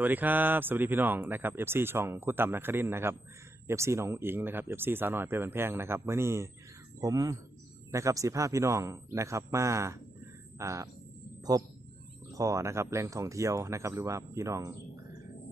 สวัสดีครับ สวัสดีพี่น้องนะครับ FC ช่องคู่ต่ำนักครินนะครับ FC น้องอิงนะครับ FC สาวหน่อยเปรนแพงนะครับเมื่อนี้ผมนะครับสีภาพี่น้องนะครับมาพบพ่อนะครับแหล่งท่องเที่ยวนะครับ หรือว่าพี่น้อง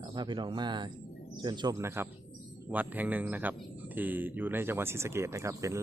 อ่าพี่น้องมาเชิญชมนะครับ วัดแห่งหนึ่งนะครับ ที่อยู่ในจังหวัดศรีสะเกษนะครับ เป็น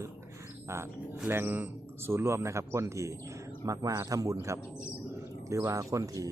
แหล่งศูนย์รวมนะครับคนที่มักมาทำบุญครับ หรือว่าคนที่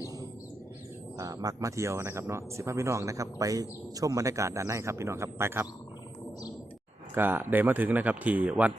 มักมาเที่ยวนะครับเนาะสิพาพี่น้องนะครับ ไปชมบรรยากาศด้านในครับพี่น้องครับไปครับ ก็ได้มาถึงนะครับที่วัด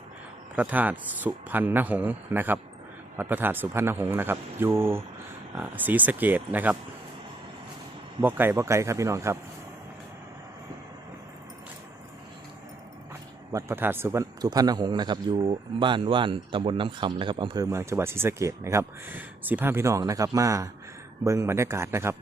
พระธาตุสุพรรณหงษ์นะครับ วัดพระธาตุสุพรรณหงษ์นะครับ อยู่ศรีสะเกดนะครับบ่ไก่บ่ไก่ครับพี่น้องครับ วัดพระธาตุสุพรรณสุพรรณหงษ์นะครับ อยู่บ้านว่านตำบลน้ำคำนะครับอำเภอเมืองจังหวัดศรีสะเกดนะครับสิพาพี่น้องนะครับมา เบิ้งบรรยากาศนะครับ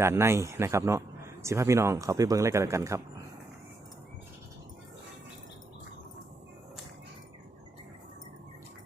ด่านในนะครับเนาะสิภาพพี่น้องเขาไปเบิ้งอะไรกันแล้วกันครับ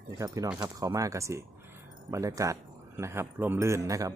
นี่ครับพี่น้องครับเขามากกสิบรรยากาศนะครับลมลื่นนะครับ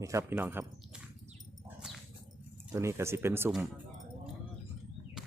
นี่ครับพี่น้องครับ ตัวนี้กสิเป็นสุ่ม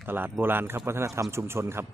ตลาดโบราณครับวัฒนธรรมชุมชนครับ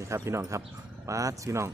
นี่ครับพี่น้องครับป้าดพี่น้อง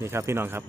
นี่ครับพี่น้องครับ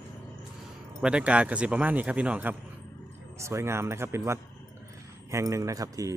บรรยากาศกสิประมาณนี้ครับพี่น้องครับ สวยงามนะครับเป็นวัดแห่งหนึ่งนะครับที่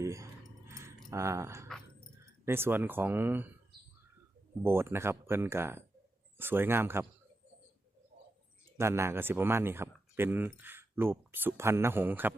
ในส่วนของโบสถ์นะครับเพิ่นกะสวยงามครับ ด้านหน้ากสิประมาณนี้ครับ เป็นรูปสุพรรณหงษ์ครับ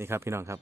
นี่ครับพี่น้องครับ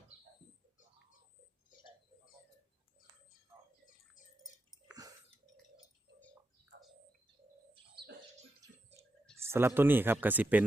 สำหรับตัวนี้ครับก็สิเป็น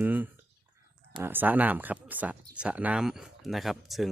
สระน้ำครับสระสระน้ำนะครับ ซึ่ง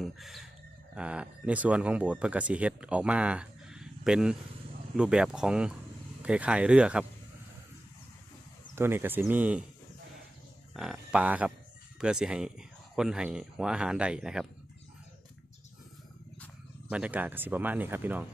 ในส่วนของโบสถ์เพิ่นก็สิเฮ็ดออกมาเป็นรูปแบบของคล้ายๆเรือครับ ตัวนี้ก็สิมีปลาครับ เพื่อสิให้ คนให้หัวอาหารได้นะครับ บรรยากาศกสิประมาณนี้ครับพี่น้อง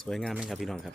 สวยงามไหมครับพี่น้องครับ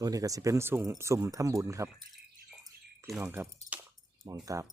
ตัวนี้ก็สิเป็นสุ่มสุ่มทำบุญครับ พี่น้องครับมองกราบ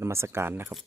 นมัสการนะครับ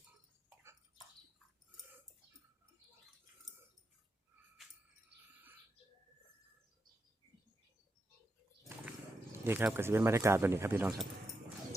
นี่ครับก็สิเป็นบรรยากาศแบบนี้ครับพี่น้องครับ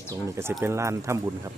ตรงนี้ก็สิเป็นลานถ้ำบุญครับ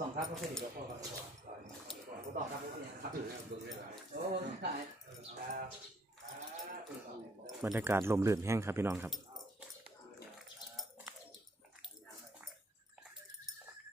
ต้องครับก็ใช่เดี๋ยวพ่อครับต้องครับครับโอ้ขายครับ บรรยากาศลมลื่นแห้งครับพี่น้องครับ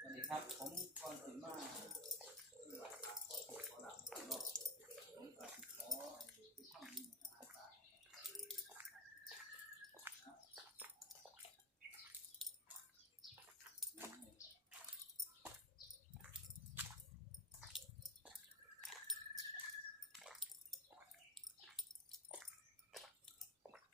สวัสดีครับ ผมก่อนถึงมา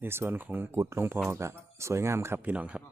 ในส่วนของกุดหลวงพอก็สวยงามครับพี่น้องครับ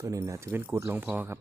ตัวนี้นี่ยจะเป็นกุดหลวงพอครับ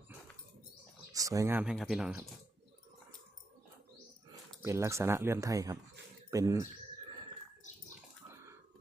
สวยงามแห้งครับพี่น้องครับ เป็นลักษณะเลื่อนไทยครับ เป็น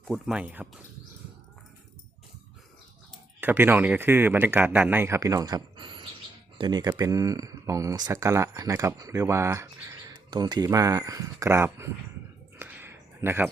กุดใหม่ครับ ครับพี่น้องนี่ก็คือบรรยากาศด้านในครับพี่น้องครับตัวนี้ก็เป็นหมองสักการะนะครับ หรือว่าตรงที่มากราบนะครับ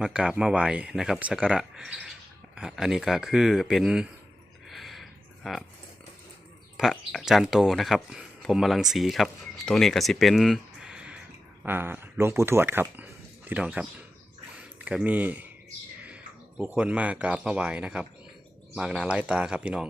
มากราบมาไหว้นะครับสักการะอันนี้ก็คือเป็นพระอาจารย์โตนะครับ ผมมาลังสีครับ ตรงนี้ก็สิเป็น หลวงปู่ทวดครับพี่น้องครับ ก็มีบุคคลมากราบมาไหว้นะครับ มากหนาไล่ตาครับพี่น้อง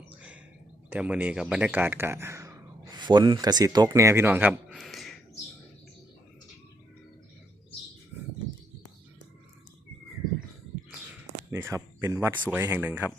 แต่มื้อนี้กับบรรยากาศกะฝนกะสีตกเนี่ยพี่น้องครับนี่ครับเป็นวัดสวยแห่งหนึ่งครับ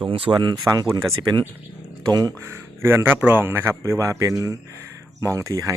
ตรงส่วนฟังพุ่นกสิเป็นตรงเรือนรับรองนะครับ หรือว่าเป็นมองที่ให้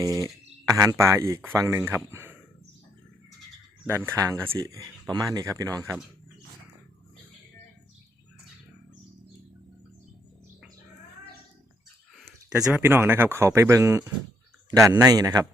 อาหารปลาอีกฝั่งหนึ่งครับ ด้านข้างก็สิประมาณนี้ครับพี่น้องครับจะจะว่าพี่น้องนะครับ เขาไปเบิงด้านในนะครับ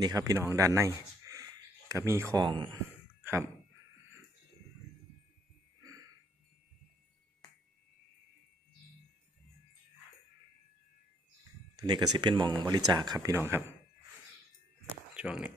นี่ครับพี่น้องด้านใน ก็มีของครับตัวนี้ก็สิเป็นมองบริจาคครับพี่น้องครับ ช่วงนี้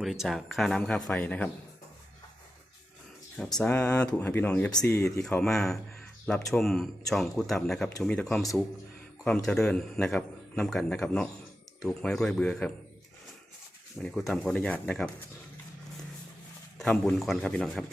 บริจาคค่าน้ำค่าไฟนะครับ ครับสาธุให้พี่น้องเอฟซีที่เขามารับชมช่องกู้ตับนะครับจงมีแต่ความสุขความเจริญนะครับนำกันนะครับเนาะถูกไว้รวยเบื่อครับ วันนี้กูตับขออนุญาตนะครับทำบุญก่อนครับพี่น้องครับ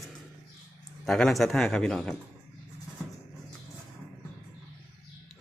ตากำลังสัทธาครับพี่น้องครับ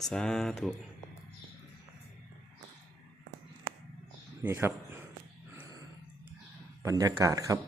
สาธุ นี่ครับ บรรยากาศครับ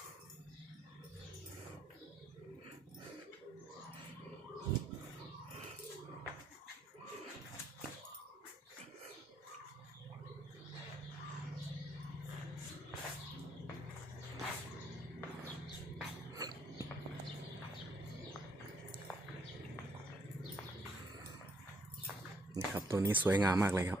นี่ครับตัวนี้สวยงามมากเลยครับ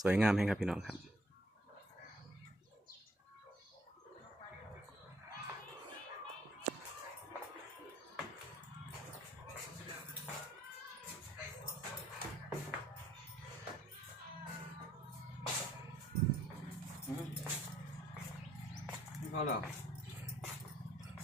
สวยงามให้ครับพี่น้องครับ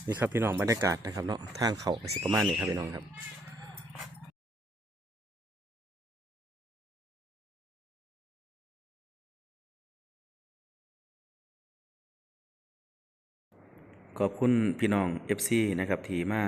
นี่ครับพี่น้องบรรยากาศนะครับเนาะทางเขาสิประมาณนี้ครับพี่น้องครับ ขอบคุณพี่น้อง FC นะครับที่มา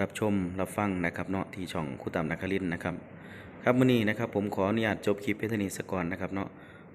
รับชมรับฟังนะครับเนาะที่ช่องคุตามนักคลินนะครับ ครับมื้อนี้นะครับ ผมขออนุญาตจบคลิปเพียงเท่านี้สักก่อนนะครับเนาะ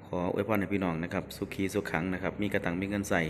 ขออวยพรให้พี่น้องนะครับ สุขีสุขขังนะครับ มีกระตังมีเงินใส่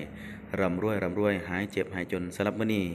ร่ำรวยร่ำรวย หายเจ็บหายจนสำหรับมื้อนี้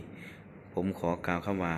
ผมขอกล่าวคำว่า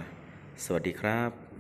สวัสดีครับ